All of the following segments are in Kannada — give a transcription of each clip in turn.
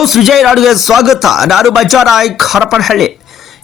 ನ್ಯೂಸ್ ವಿಜಯ್ ನಾಡುಗೆ ಸ್ವಾಗತ. ನಾನು ಬಜ್ಜಾನಾಯ್ಕ್ ಹರಪನಹಳ್ಳಿ.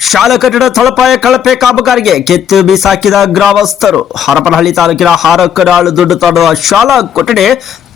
ಶಾಲಾ ಕಟ್ಟಡ ತಳಪಾಯ ಕಳಪೆ ಕಾಮಗಾರಿಗೆ ಕಿತ್ತು ಬಿಸಾಕಿದ ಗ್ರಾಮಸ್ಥರು. ಹರಪನಹಳ್ಳಿ ತಾಲೂಕಿನ ಹಾರಕನಾಳು ದೊಡ್ಡ ತಾಡುವ ಶಾಲಾ ಕೊಠಡಿ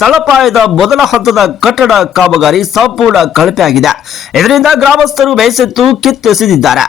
ತಳಪಾಯದ ಮೊದಲ ಹಂತದ ಕಟ್ಟಡ ಕಾಮಗಾರಿ ಸಂಪೂರ್ಣ ಕಳಪೆ ಆಗಿದೆ. ಇದರಿಂದ ಗ್ರಾಮಸ್ಥರು ಬೇಸತ್ತು ಕಿತ್ತೆಸೆದಿದ್ದಾರೆ.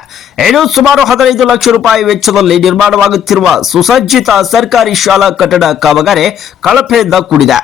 ಇನ್ನು ಸುಮಾರು ಹದಿನೈದು ಲಕ್ಷ ರೂಪಾಯಿ ವೆಚ್ಚದಲ್ಲಿ ನಿರ್ಮಾಣವಾಗುತ್ತಿರುವ ಸುಸಜ್ಜಿತ ಸರ್ಕಾರಿ ಶಾಲಾ ಕಟ್ಟಡ ಕಾಮಗಾರಿ ಕಳಪೆಯಿಂದ ಕೂಡಿದೆ.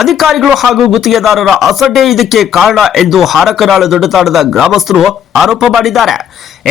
ಅಧಿಕಾರಿಗಳು ಹಾಗೂ ಗುತ್ತಿಗೆದಾರರ ಅಸಡ್ಡೆ ಇದಕ್ಕೆ ಕಾರಣ ಎಂದು ಹಾರಕನಾಳು ದೊಡ್ಡತಾಡದ ಗ್ರಾಮಸ್ಥರು ಆರೋಪ ಮಾಡಿದ್ದಾರೆ.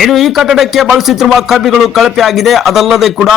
ಇನ್ನು ಈ ಕಟ್ಟಡಕ್ಕೆ ಬಳಸುತ್ತಿರುವ ಕಬ್ಬಿಗಳು ಕಳಪೆಯಾಗಿದೆ. ಅದಲ್ಲದೆ ಕೂಡ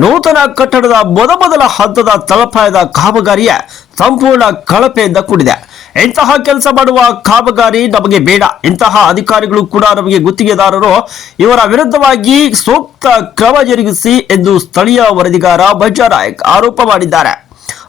ನೂತನ ಕಟ್ಟಡದ ಮೊದಮೊದಲ ಹಂತದ ತಳಪಾಯದ ಕಾಮಗಾರಿಯ ಸಂಪೂರ್ಣ ಕಳಪೆಯಿಂದ ಕೂಡಿದೆ. ಇಂತಹ ಕೆಲಸ ಮಾಡುವ ಕಾಮಗಾರಿ ನಮಗೆ ಬೇಡ. ಇಂತಹ ಅಧಿಕಾರಿಗಳು ಕೂಡ ನಮಗೆ ಗುತ್ತಿಗೆದಾರರು, ಇವರ ವಿರುದ್ಧವಾಗಿ ಸೂಕ್ತ ಕ್ರಮ ಜರುಗಿಸಿ ಎಂದು ಸ್ಥಳೀಯ ವರದಿಗಾರ ಬಜ್ಜಾನಾಯಕ್ ಆರೋಪ ಮಾಡಿದ್ದಾರೆ.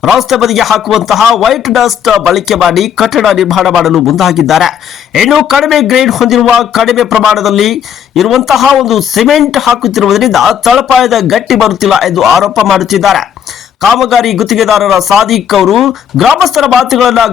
ರಸ್ತೆ ಬದಿಗೆ ಹಾಕುವಂತಹ ವೈಟ್ ಡಸ್ಟ್ ಬಳಕೆ ಮಾಡಿ ಕಟ್ಟಡ ನಿರ್ಮಾಣ ಮಾಡಲು ಮುಂದಾಗಿದ್ದಾರೆ. ಇನ್ನು ಕಡಿಮೆ ಗ್ರೇಡ್ ಹೊಂದಿರುವ ಕಡಿಮೆ ಪ್ರಮಾಣದಲ್ಲಿ ಇರುವಂತಹ ಒಂದು ಸಿಮೆಂಟ್ ಹಾಕುತ್ತಿರುವುದರಿಂದ ತಳಪಾಯದ ಗಟ್ಟಿ ಬರುತ್ತಿಲ್ಲ ಎಂದು ಆರೋಪ ಮಾಡುತ್ತಿದ್ದಾರೆ. ಕಾಮಗಾರಿ ಗುತ್ತಿಗೆದಾರರ ಸಾದಿಕ್ ಅವರು ಗ್ರಾಮಸ್ಥರ ಮಾತುಗಳನ್ನು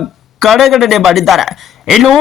ಕಡೆಗಣನೆ ಮಾಡಿದ್ದಾರೆ. ಇನ್ನು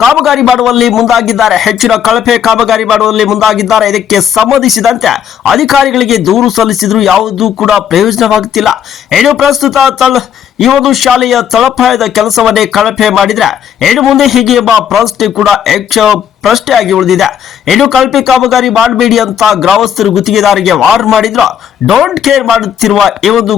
ಕಾಮಗಾರಿ ಮಾಡುವಲ್ಲಿ ಮುಂದಾಗಿದ್ದಾರೆ. ಹೆಚ್ಚಿನ ಕಳಪೆ ಕಾಮಗಾರಿ ಮಾಡುವಲ್ಲಿ ಮುಂದಾಗಿದ್ದಾರೆ. ಇದಕ್ಕೆ ಸಂಬಂಧಿಸಿದಂತೆ ಅಧಿಕಾರಿಗಳಿಗೆ ದೂರು ಸಲ್ಲಿಸಿದ್ರು ಯಾವುದೂ ಕೂಡ ಪ್ರಯೋಜನವಾಗುತ್ತಿಲ್ಲ. ಏನು ಪ್ರಸ್ತುತ ತಳ ಈ ಒಂದು ಶಾಲೆಯ ತಳಪಾಯದ ಕೆಲಸವನ್ನೇ ಕಳಪೆ ಮಾಡಿದ್ರೆ ಏನು ಮುಂದೆ ಹೀಗೆ ಎಂಬ ಪ್ರಶ್ನೆ ಕೂಡ ಯಕ್ಷ ಪ್ರಶ್ನೆಯಾಗಿ ಉಳಿದಿದೆ. ಇನ್ನು ಕಳಪೆ ಕಾಮಗಾರಿ ಮಾಡಬೇಡಿ ಅಂತ ಗ್ರಾಮಸ್ಥರು ಗುತ್ತಿಗೆದಾರರಿಗೆ ವಾರ್ ಮಾಡಿದ್ರು. ಡೋಂಟ್ ಕೇರ್ ಮಾಡುತ್ತಿರುವ ಈ ಒಂದು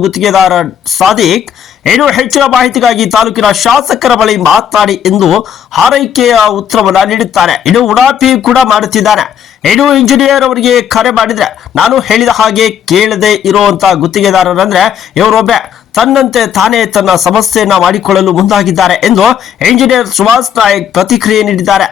ಗುತ್ತಿಗೆದಾರ ಸಾದಿಕ್, ಇನ್ನು ಹೆಚ್ಚಿನ ಮಾಹಿತಿಗಾಗಿ ತಾಲೂಕಿನ ಶಾಸಕರ ಬಳಿ ಮಾತನಾಡಿ ಎಂದು ಹಾರೈಕೆಯ ಉತ್ತರವನ್ನ ನೀಡುತ್ತಾರೆ. ಇನ್ನು ಉಡಾಪಿ ಕೂಡ ಮಾಡುತ್ತಿದ್ದಾನೆ ಇನ್ನು ಇಂಜಿನಿಯರ್ ಅವರಿಗೆ ಕರೆ ಮಾಡಿದ್ರೆ, ನಾನು ಹೇಳಿದ ಹಾಗೆ ಕೇಳದೆ ಇರುವಂತಹ ಗುತ್ತಿಗೆದಾರರಂದ್ರೆ ಇವರೊಬ್ಬೆ ತನ್ನಂತೆ ತಾನೇ ತನ್ನ ಸಮಸ್ಯೆಯನ್ನ ಮಾಡಿಕೊಳ್ಳಲು ಮುಂದಾಗಿದ್ದಾರೆ ಎಂದು ಇಂಜಿನಿಯರ್ ಸುಭಾಷ್ ನಾಯಕ್ ಪ್ರತಿಕ್ರಿಯೆ ನೀಡಿದ್ದಾರೆ.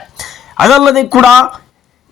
ಅದಲ್ಲದೆ ಕೂಡ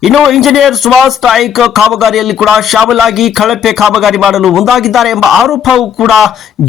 ಇನ್ನು ಇಂಜಿನಿಯರ್ ಸುಭಾಷ್ ನಾಯ್ಕ್ ಕಾಮಗಾರಿಯಲ್ಲಿ ಕೂಡ ಶಾಮಲಾಗಿ ಕಳಪೆ ಕಾಮಗಾರಿ ಮಾಡಲು ಮುಂದಾಗಿದ್ದಾರೆ ಎಂಬ ಆರೋಪವು ಕೂಡ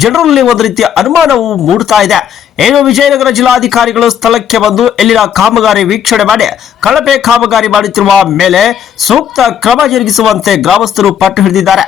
ಜನರಲ್ಲಿ ಒಂದು ರೀತಿಯ ಅನುಮಾನವು ಮೂಡ್ತಾ ಇದೆ. ಏನು ವಿಜಯನಗರ ಜಿಲ್ಲಾಧಿಕಾರಿಗಳು ಸ್ಥಳಕ್ಕೆ ಬಂದು ಇಲ್ಲಿನ ಕಾಮಗಾರಿ ವೀಕ್ಷಣೆ ಮಾಡಿ ಕಳಪೆ ಕಾಮಗಾರಿ ಮಾಡುತ್ತಿರುವ ಮೇಲೆ ಸೂಕ್ತ ಕ್ರಮ ಜರುಗಿಸುವಂತೆ ಗ್ರಾಮಸ್ಥರು ಪಟ್ಟು ಹಿಡಿದಿದ್ದಾರೆ.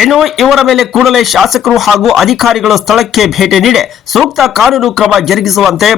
ಇನ್ನು ಇವರ ಮೇಲೆ ಕೂಡಲೇ ಶಾಸಕರು ಹಾಗೂ ಅಧಿಕಾರಿಗಳು ಸ್ಥಳಕ್ಕೆ ಭೇಟಿ ನೀಡಿ ಸೂಕ್ತ ಕಾನೂನು ಕ್ರಮ ಜರುಗಿಸುವಂತೆ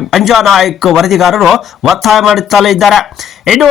ನಾಯಕ್ ವರದಿಗಾರರು ಒತ್ತಾಯ ಮಾಡುತ್ತಲೇ ಇದ್ದಾರೆ. ಇನ್ನು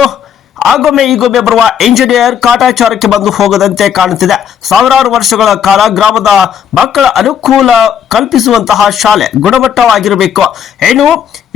ಆಗೊಮ್ಮೆ ಈಗೊಮ್ಮೆ ಬರುವ ಇಂಜಿನಿಯರ್ ಕಾಟಾಚಾರಕ್ಕೆ ಬಂದು ಹೋಗದಂತೆ ಕಾಣುತ್ತಿದೆ. ಸಾವಿರಾರು ವರ್ಷಗಳ ಕಾಲ ಗ್ರಾಮದ ಮಕ್ಕಳ ಅನುಕೂಲ ಕಲ್ಪಿಸುವಂತಹ ಶಾಲೆ ಗುಣಮಟ್ಟವಾಗಿರಬೇಕು. ಇನ್ನು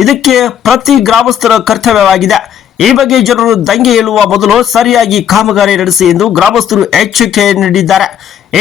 ಇದಕ್ಕೆ ಪ್ರತಿ ಗ್ರಾಮಸ್ಥರ ಕರ್ತವ್ಯವಾಗಿದೆ. ಈ ಬಗ್ಗೆ ಜನರು ದಂಗೆ ಏಳುವ ಬದಲು ಸರಿಯಾಗಿ ಕಾಮಗಾರಿ ನಡೆಸಿ ಎಂದು ಗ್ರಾಮಸ್ಥರು ಎಚ್ಚರಿಕೆ ನೀಡಿದ್ದಾರೆ.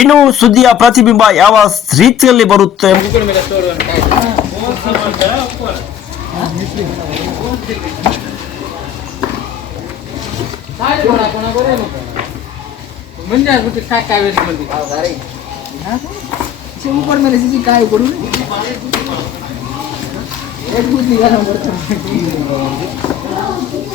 ಇನ್ನು ಸುದ್ದಿಯ ಪ್ರತಿಬಿಂಬ ಯಾವ ರೀತಿಯಲ್ಲಿ ಬರುತ್ತೆ?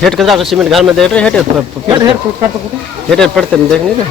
हेट कचरा सीमेंट घर में देख रहे हेट हेट हेट पड़ते देखने का।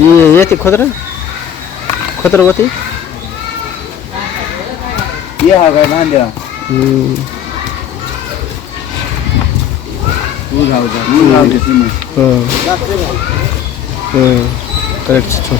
ये ये थी खुदरा? खुदरा वो थी? ये हा काय बांध्या हम्म। 음. 어. 응. 그렇지, 좋.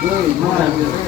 네,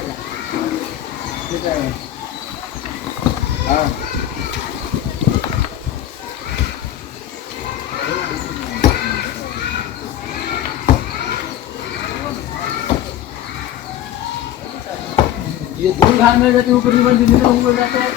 ये दूर घाट में रहते ऊपर मंदिर में ऊपर जाते हैं।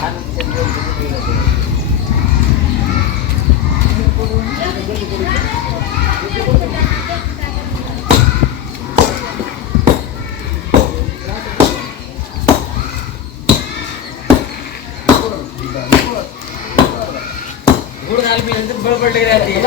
हाँ।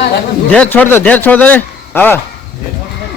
देर छोड़ दो देर छोड़ दो रे हाँ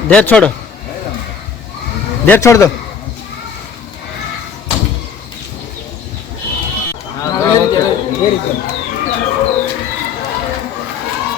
देर छोड़ो देर छोड़ दो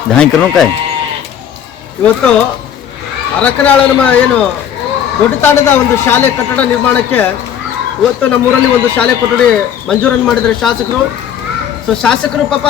ढाई करूँ क्या ಇವತ್ತು ಅರಕನಾಳ ನಮ್ಮ ಏನು ದೊಡ್ಡ ತಾಂಡದ ಒಂದು ಶಾಲೆ ಕಟ್ಟಡ ನಿರ್ಮಾಣಕ್ಕೆ ಇವತ್ತು ನಮ್ಮೂರಲ್ಲಿ ಒಂದು ಶಾಲೆ ಕೊಠಡಿ ಮಂಜೂರನ್ನು ಮಾಡಿದ್ದಾರೆ ಶಾಸಕರು ಸೊ ಶಾಸಕರು ಪಾಪ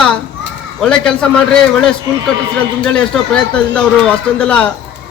ಒಳ್ಳೆ ಕೆಲಸ ಮಾಡ್ರಿ, ಒಳ್ಳೆ ಸ್ಕೂಲ್ ಕಟ್ಟಿಸ್ರಿ ಅಂತಂದೇಳಿ ಎಷ್ಟೋ ಪ್ರಯತ್ನದಿಂದ ಅವರು ಅಷ್ಟೊಂದೆಲ್ಲ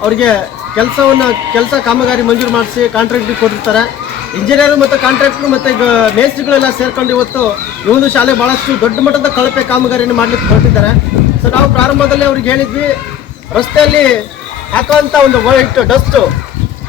ಅವ್ರಿಗೆ ಕೆಲಸವನ್ನು, ಕೆಲಸ ಕಾಮಗಾರಿ ಮಂಜೂರು ಮಾಡಿಸಿ ಕಾಂಟ್ರಾಕ್ಟ್ ಕೊಟ್ಟಿರ್ತಾರೆ. ಇಂಜಿನಿಯರ್ ಮತ್ತು ಕಾಂಟ್ರಾಕ್ಟ್ರು ಮತ್ತು ಮೇಸ್ತ್ರಿಗಳೆಲ್ಲ ಸೇರ್ಕೊಂಡು ಇವತ್ತು ಈ ಒಂದು ಶಾಲೆ ಭಾಳಷ್ಟು ದೊಡ್ಡ ಮಟ್ಟದ ಕಳಪೆ ಕಾಮಗಾರಿಯನ್ನು ಮಾಡಲಿಕ್ಕೆ ಹೊರಟಿದ್ದಾರೆ. ಸೊ ನಾವು ಪ್ರಾರಂಭದಲ್ಲಿ ಅವ್ರಿಗೆ ಹೇಳಿದ್ವಿ, ರಸ್ತೆಯಲ್ಲಿ ಹಾಕುವಂಥ ಒಂದು ವೈಟ್ ಡಸ್ಟು,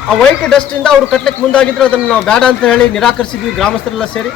ಆ ವೈಟ್ ಡಸ್ಟಿಂದ ಅವರು ಕಟ್ಟಲಿಕ್ಕೆ ಮುಂದಾಗಿದ್ರು ಅದನ್ನು ನಾವು ಬೇಡ ಅಂತ ಹೇಳಿ ನಿರಾಕರಿಸಿದ್ವಿ ಗ್ರಾಮಸ್ಥರೆಲ್ಲ ಸೇರಿ.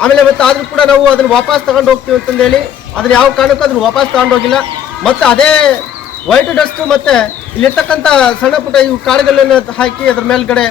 ಆಮೇಲೆ ಮತ್ತೆ ಆದರೂ ಕೂಡ ನಾವು ಅದನ್ನು ವಾಪಸ್ ತಗೊಂಡು ಹೋಗ್ತೀವಿ ಅಂತಂದು ಹೇಳಿ ಅದನ್ನ ಯಾವ ಕಾರಣಕ್ಕೂ ಅದನ್ನು ವಾಪಸ್ ತಗೊಂಡು ಹೋಗಿಲ್ಲ. ಮತ್ತು ಅದೇ ವೈಟ್ ಡಸ್ಟ್ ಮತ್ತು ಇಲ್ಲಿರ್ತಕ್ಕಂಥ ಸಣ್ಣ ಪುಟ್ಟ ಇವು ಕಾಳುಗಳನ್ನು ಹಾಕಿ ಅದ್ರ ಮೇಲ್ಗಡೆ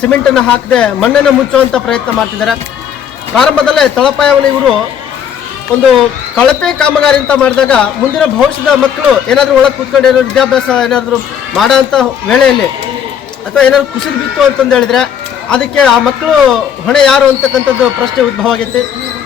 ಸಿಮೆಂಟನ್ನು ಹಾಕದೆ ಮಣ್ಣನ್ನು ಮುಚ್ಚುವಂಥ ಪ್ರಯತ್ನ ಮಾಡ್ತಿದ್ದಾರೆ. ಪ್ರಾರಂಭದಲ್ಲೇ ತಳಪಾಯವನ್ನು ಇವರು ಒಂದು ಕಳಪೆ ಕಾಮಗಾರಿ ಅಂತ ಮಾಡಿದಾಗ ಮುಂದಿನ ಭವಿಷ್ಯದ ಮಕ್ಕಳು ಏನಾದರೂ ಒಳಗೆ ಕೂತ್ಕೊಂಡು ಏನಾದ್ರು ವಿದ್ಯಾಭ್ಯಾಸ ಏನಾದರೂ ಮಾಡೋ ಅಂಥ ವೇಳೆಯಲ್ಲಿ ಅಥವಾ ಏನಾದ್ರು ಕುಸಿದು ಬಿತ್ತು ಅಂತಂದು ಹೇಳಿದ್ರೆ ಅದಕ್ಕೆ ಆ ಮಕ್ಕಳು ಹೊಣೆ ಯಾರು ಅಂತಕ್ಕಂಥದ್ದು ಪ್ರಶ್ನೆ ಉದ್ಭವ ಆಗೈತಿ.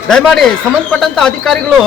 ದಯಮಾಡಿ ಸಂಬಂಧಪಟ್ಟಂಥ ಅಧಿಕಾರಿಗಳು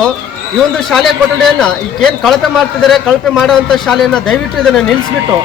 ಈ ಒಂದು ಶಾಲೆ ಕೊಠಡಿಯನ್ನು ಈಗೇನು ಕಳಪೆ ಮಾಡ್ತಿದ್ದಾರೆ, ಕಳಪೆ ಮಾಡುವಂಥ ಶಾಲೆಯನ್ನು ದಯವಿಟ್ಟು ಇದನ್ನು ನಿಲ್ಲಿಸ್ಬಿಟ್ಟು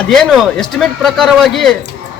ಅದೇನು ಎಸ್ಟಿಮೇಟ್ ಪ್ರಕಾರವಾಗಿ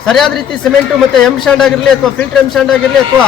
ಸರಿಯಾದ ರೀತಿ ಸಿಮೆಂಟು ಮತ್ತು ಎಂ ಶಾಂಡ್ ಆಗಿರಲಿ ಅಥವಾ ಫಿಲ್ಟರ್ ಎಂ ಶಾಂಡ್ ಆಗಿರಲಿ ಅಥವಾ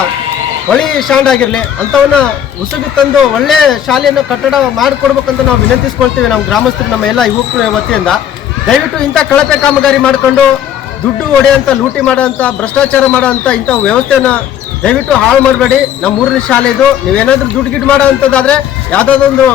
ಹೊಳಿ ಶಾಂಡ್ ಆಗಿರಲಿ ಅಂಥವನ್ನ ಉಸುಗಿ ತಂದು ಒಳ್ಳೆ ಶಾಲೆಯನ್ನು ಕಟ್ಟಡ ಮಾಡಿಕೊಡ್ಬೇಕಂತ ನಾವು ವಿನಂತಿಸ್ಕೊಳ್ತೀವಿ ನಮ್ಮ ಗ್ರಾಮಸ್ಥರು, ನಮ್ಮ ಎಲ್ಲ ಯುವಕರ ವತಿಯಿಂದ. ದಯವಿಟ್ಟು ಇಂಥ ಕಳಪೆ ಕಾಮಗಾರಿ ಮಾಡಿಕೊಂಡು ದುಡ್ಡು ಹೊಡೆಯಂಥ ಲೂಟಿ ಮಾಡೋಂಥ ಭ್ರಷ್ಟಾಚಾರ ಮಾಡೋಂಥ ಇಂಥ ವ್ಯವಸ್ಥೆನ ದಯವಿಟ್ಟು ಹಾಳು ಮಾಡಬೇಡಿ. ನಮ್ಮ ಊರಿನ ಶಾಲೆ ಇದು. ನೀವೇನಾದ್ರೂ ದುಡ್ಡು ಗಿಡ್ ಮಾಡೋ ಅಂಥದ್ದಾದ್ರೆ ಯಾವುದಾದೊಂದು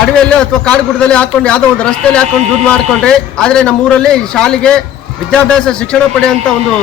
ಅಡವಿಯಲ್ಲಿ ಅಥವಾ ಕಾಡು ಗುಡ್ಡದಲ್ಲಿ ಹಾಕೊಂಡು, ಯಾವುದೋ ಒಂದು ರಸ್ತೆಯಲ್ಲಿ ಹಾಕೊಂಡು ದುಡ್ಡು ಮಾಡ್ಕೊಂಡ್ರಿ. ಆದರೆ ನಮ್ಮ ಊರಲ್ಲಿ ಶಾಲೆಗೆ ವಿದ್ಯಾಭ್ಯಾಸ, ಶಿಕ್ಷಣ ಪಡೆಯುವಂಥ ಒಂದು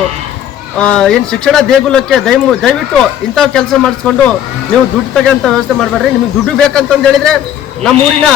ಏನು ಶಿಕ್ಷಣ ದೇಗುಲಕ್ಕೆ ದಯಮು, ದಯವಿಟ್ಟು ಇಂಥ ಕೆಲಸ ಮಾಡಿಸ್ಕೊಂಡು ನೀವು ದುಡ್ಡು ತಗೋಂಥ ವ್ಯವಸ್ಥೆ ಮಾಡಬೇಡ್ರಿ. ನಿಮಗೆ ದುಡ್ಡು ಬೇಕಂತಂದು ಹೇಳಿದ್ರೆ ನಮ್ಮ ಊರಿನ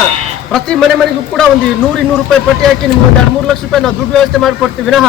ಪ್ರತಿ ಮನೆ ಮನೆಗೂ ಕೂಡ ಒಂದು ನೂರು ಇನ್ನೂರು ರೂಪಾಯಿ ಪಟ್ಟಿ ಹಾಕಿ ನಿಮ್ಗೆ ಒಂದು ಎರಡು ಮೂರು ಲಕ್ಷ ರೂಪಾಯಿ ನಾವು ದುಡ್ಡು ವ್ಯವಸ್ಥೆ ಮಾಡಿಕೊಡ್ತೀವಿ. ವಿನಃ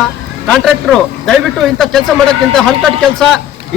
ಕಾಂಟ್ರಾಕ್ಟ್ರು, ದಯವಿಟ್ಟು ಇಂಥ ಕೆಲಸ ಮಾಡೋಕ್ಕಿಂತ ಹಲ್ಕಟ್ ಕೆಲಸ,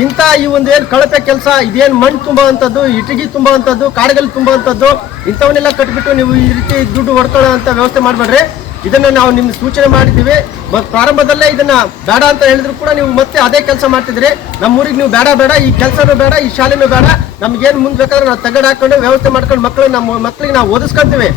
ಇಂಥ ಈ ಒಂದು ಏನು ಕಳಪೆ ಕೆಲಸ, ಇದೇನು ಮಣ್ಣು ತುಂಬುವಂಥದ್ದು ಇಟಗಿ ತುಂಬುವಂಥದ್ದು ಕಾಡುಗಲ್ಲಿ ತುಂಬುವಂಥದ್ದು ಇಂಥವನ್ನೆಲ್ಲ ಕಟ್ಬಿಟ್ಟು ನೀವು ಈ ರೀತಿ ದುಡ್ಡು ಹೊಡ್ಕೊಳ್ಳೋ ಅಂತ ವ್ಯವಸ್ಥೆ ಮಾಡಬೇಡ್ರಿ. ಇದನ್ನು ನಾವು ನಿಮ್ಗೆ ಸೂಚನೆ ಮಾಡಿದ್ದೀವಿ. ಮತ್ತು ಪ್ರಾರಂಭದಲ್ಲೇ ಇದನ್ನು ಬೇಡ ಅಂತ ಹೇಳಿದ್ರು ಕೂಡ ನೀವು ಮತ್ತೆ ಅದೇ ಕೆಲಸ ಮಾಡ್ತಿದ್ರಿ ನಮ್ಮ ಊರಿಗೆ ನೀವು ಬೇಡ ಬೇಡ, ಈ ಕೆಲಸನೂ ಬೇಡ, ಈ ಶಾಲೆನೂ ಬೇಡ. ನಮಗೇನು ಮುಂದೆ ಬೇಕಾದ್ರೆ ನಾವು ತಗಡು ಹಾಕೊಂಡು ವ್ಯವಸ್ಥೆ ಮಾಡ್ಕೊಂಡು ಮಕ್ಕಳು ನಮ್ಮ ಮಕ್ಕಳಿಗೆ ನಾವು ಓದಿಸ್ಕೊಂತೀವಿ.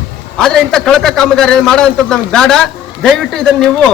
ಆದರೆ ಇಂಥ ಕಳಪೆ ಕಾಮಗಾರಿ ಮಾಡೋ ಅಂಥದ್ದು ನಮ್ಗೆ ಬೇಡ. ದಯವಿಟ್ಟು ಇದನ್ನು ನೀವು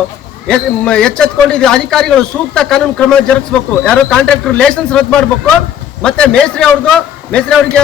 ಎಚ್ಚೆತ್ಕೊಂಡು ಇದು ಅಧಿಕಾರಿಗಳು ಸೂಕ್ತ ಕಾನೂನು ಕ್ರಮ ಜರುಗಿಸ್ಬೇಕು. ಯಾರು ಕಾಂಟ್ರಾಕ್ಟರ್ ಲೈಸೆನ್ಸ್ ರದ್ದು ಮಾಡಬೇಕು, ಮತ್ತೆ ಮೇಸ್ತ್ರಿ ಅವ್ರದ್ದು ಮೇಸ್ತ್ರಿ ಅವರಿಗೆ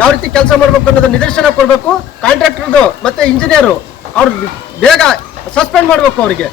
ಯಾವ ರೀತಿ ಕೆಲಸ ಮಾಡ್ಬೇಕು ಅನ್ನೋದು ನಿದರ್ಶನ ಕೊಡಬೇಕು. ಕಾಂಟ್ರಾಕ್ಟರ್ದು ಮತ್ತೆ ಇಂಜಿನಿಯರು ಅವ್ರು ಬೇಗ ಸಸ್ಪೆಂಡ್ ಮಾಡಬೇಕು ಅವರಿಗೆ.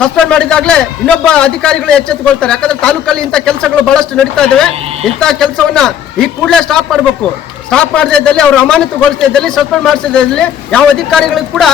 ಸಸ್ಪೆಂಡ್ ಮಾಡಿದಾಗಲೇ ಇನ್ನೊಬ್ಬ ಅಧಿಕಾರಿಗಳು ಎಚ್ಚೆತ್ತುಕೊಳ್ತಾರೆ ಯಾಕಂದ್ರೆ ತಾಲೂಕಲ್ಲಿ ಇಂಥ ಕೆಲಸಗಳು ಬಹಳಷ್ಟು ನಡೀತಾ ಇದಾವೆ. ಇಂಥ ಕೆಲಸವನ್ನ ಈ ಕೂಡಲೇ ಸ್ಟಾಪ್ ಮಾಡಬೇಕು. ಸ್ಟಾಪ್ ಮಾಡದೇ ಇದ್ದಲ್ಲಿ ಅವರು ಅಮಾನತುಗೊಳಿಸದೇ ಇದ್ದಲ್ಲಿ ಸಸ್ಪೆಂಡ್ ಮಾಡಿಸಿದಲ್ಲಿ ಯಾವ ಅಧಿಕಾರಿಗಳಿಗೂ ಕೂಡ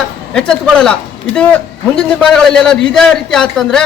ಎಚ್ಚೆತ್ತುಕೊಳ್ಳಲ್ಲ ಇದು ಮುಂದಿನ ದಿನಗಳಲ್ಲಿ ಏನಾದ್ರು ಇದೇ ರೀತಿ ಆತಂದ್ರೆ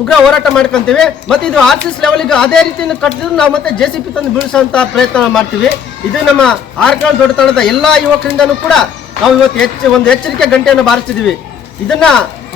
ಉಗ್ರ ಹೋರಾಟ ಮಾಡ್ಕೊಂತೀವಿ. ಮತ್ತೆ ಇದು ಆರ್ ಸಿ ಎಸ್ ಲೆವೆಲ್ಗೆ ಅದೇ ರೀತಿಯನ್ನು ಕಟ್ಟಿದ್ರು ನಾವು ಮತ್ತೆ ಜೆ ಸಿ ಪಿ ತಂದು ಬೀಳಿಸುವಂತ ಪ್ರಯತ್ನ ಮಾಡ್ತೀವಿ. ಇದು ನಮ್ಮ ಆರ್ಕಾಳ್ ದೊಡ್ಡತನದ ಎಲ್ಲಾ ಯುವಕರಿಂದನೂ ಕೂಡ ನಾವು ಇವತ್ತು ಹೆಚ್ಚು ಒಂದು ಎಚ್ಚರಿಕೆ ಗಂಟೆಯನ್ನು ಬಾರಿಸಿದೀವಿ ಇದನ್ನ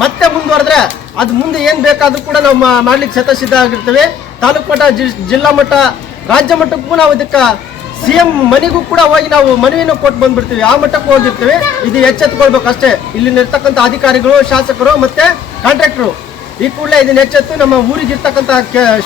ಮತ್ತೆ ಮುಂದುವರೆದ್ರೆ ಅದು ಮುಂದೆ ಏನ್ ಬೇಕಾದ್ರೂ ಕೂಡ ನಾವು ಮಾಡ್ಲಿಕ್ಕೆ ಶತಸಿದ್ಧ ಆಗಿರ್ತೇವೆ. ತಾಲೂಕು ಮಟ್ಟ ಜಿಲ್ಲಾ ಮಟ್ಟ, ರಾಜ್ಯ ಮಟ್ಟಕ್ಕೂ ನಾವು ಇದಕ್ಕೆ ಸಿ ಎಂ ಮನೆಗೂ ಕೂಡ ಹೋಗಿ ನಾವು ಮನವಿಯನ್ನು ಕೊಟ್ಟು ಬಂದ್ಬಿಡ್ತೀವಿ. ಆ ಮಟ್ಟಕ್ಕೆ ಹೋಗಿರ್ತೀವಿ. ಇದು ಎಚ್ಚೆತ್ತುಕೊಳ್ಬೇಕು ಅಷ್ಟೇ ಇಲ್ಲಿ ಇರ್ತಕ್ಕಂಥ ಅಧಿಕಾರಿಗಳು, ಶಾಸಕರು ಮತ್ತೆ ಕಾಂಟ್ರಾಕ್ಟರು. ಈ ಕೂಡಲೇ ಇದನ್ನ ಎಚ್ಚೆತ್ತು ನಮ್ಮ ಊರಿಗೆ ಇರ್ತಕ್ಕಂಥ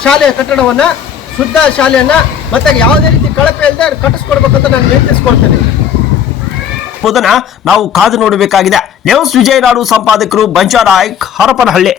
ಶಾಲೆಯ ಕಟ್ಟಡವನ್ನ, ಶುದ್ಧ ಶಾಲೆಯನ್ನ ಮತ್ತೆ ಯಾವುದೇ ರೀತಿ ಕಳಪೆ ಇಲ್ಲದೆ ಕಟ್ಟಿಸ್ಕೊಡ್ಬೇಕಂತ ನಾನು ವಿನಂತಿಸ್ಕೊಳ್ತೇನೆ ಎಂಬುದನ್ನ ನಾವು ಕಾದು ನೋಡಬೇಕಾಗಿದೆ. ನ್ಯೂಸ್ ವಿಜಯನಾಡು ಸಂಪಾದಕರು ಬಂಜಾರಾಯ್, ಹರಪನಹಳ್ಳಿ.